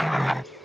Yeah.